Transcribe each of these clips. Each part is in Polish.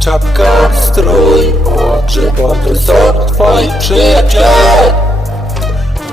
czapka, strój Oczy, to są twoi przyjaciele.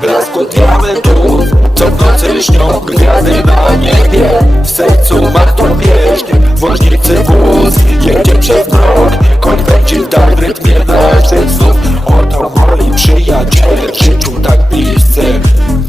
Blasku diamentów, co w nocy śnią Gwiazdy na niebie, w sercu ma to pieśń Woźnicy wóz, jedzie przez mrok. Konwenci w w rytmie naszych snów Oto moi przyjaciele, w życiu tak bliscy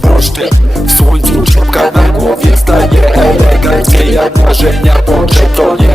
Proszty, w słońcu czapka na głowie staje. Eleganckie Jak marzenia, pogrzeb to nie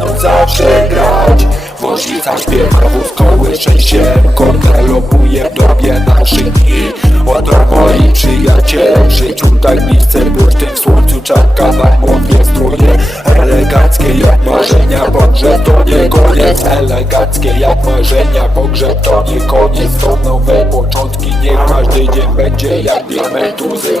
zawsze grać Woźnica śpiewa wóz kołysze się Korka lobuje w dobie naszych dni. Oto moi przyjaciele w życiu bliscy Bursztyn w słońcu, czapka na głowie Stroje eleganckie jak marzenia Pogrzeb to nie koniec. Eleganckie jak marzenia Pogrzeb to nie koniec. To nowe początki Niech każdy dzień będzie jak diamentuzy.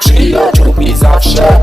Przyjaciółmi zawsze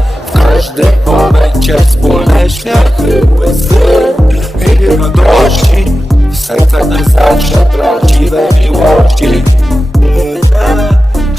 i radości W sercach na zawsze prawdziwe miłości.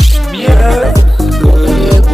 Śmiechy,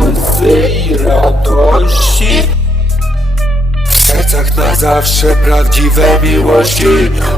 łzy i radości w sercach na zawsze prawdziwe miłości.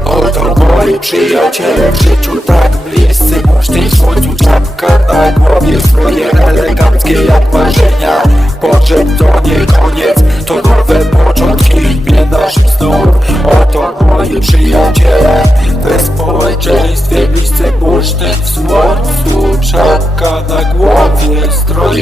Oto moi przyjaciele w życiu tak bliscy. Właśnie w słońcu czapka na głowie Stroje eleganckie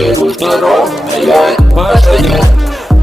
Stroje różnorodne jak marzenia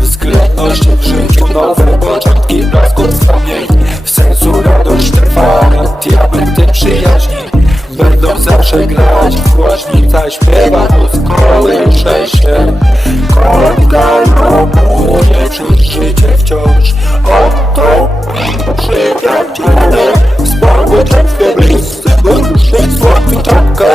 Względność w życiu, nowe początki, blasku wspomnień W sercu radość trwa, diamenty przyjaźni Będą zawsze grać, głośnica śpiewa, tu kołysze się Korka lobuje przez życie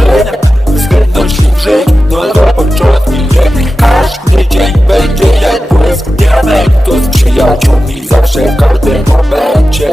Marzenia, względność w życiu, nowe początki każdy dzień będzie jak błysk diamentu Z przyjaciółmi zawsze w każdym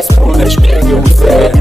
Wspólne śmiechy, łzy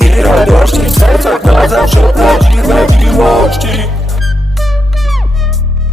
i radości W sercach na zawsze prawdziwe miłości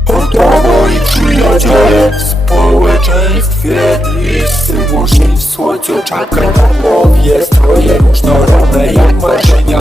Oto moi przyjaciele w społeczeństwie Bliscy głośni w słońcu, czapka na głowie Stroje różnorodne jak marzenia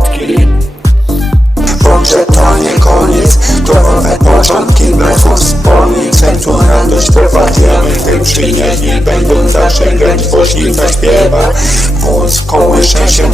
początki. Pogrzeb to nie koniec, to nowe początki Blasku wspomnień, sercu radość trwa Diamenty przyjaźni będą zawsze grać Woźnica śpiewa, wóz kołysze się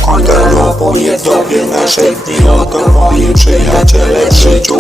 w dobie naszych dni Oto moi przyjaciele w życiu.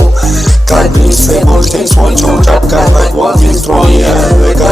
Tak bliscy bursztyn słońcą Czapka na głowie, stroje eleganckie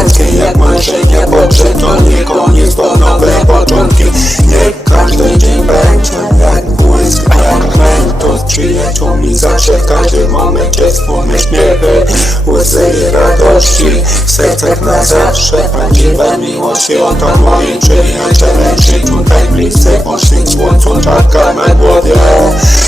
Zawsze w każdym momencie wspólne śmiechy Łzy i radości. W sercach na zawsze Prawdziwe miłości, oto moi przyjaciele w życiu bliscy, poszli słońcu, czapka na głowie.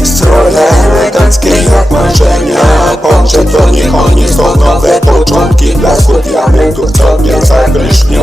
Stroje eleganckie jak marzenia. Pogrzeb to nie koniec, to nowe początki Blasku diamentów, co mnie zabrysznią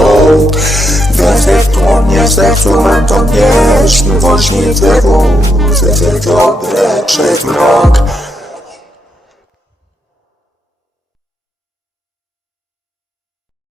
Gwiazdy w tłumie, w sercu mam tą pieśń. Woźnicy wózy, dobre przez mrok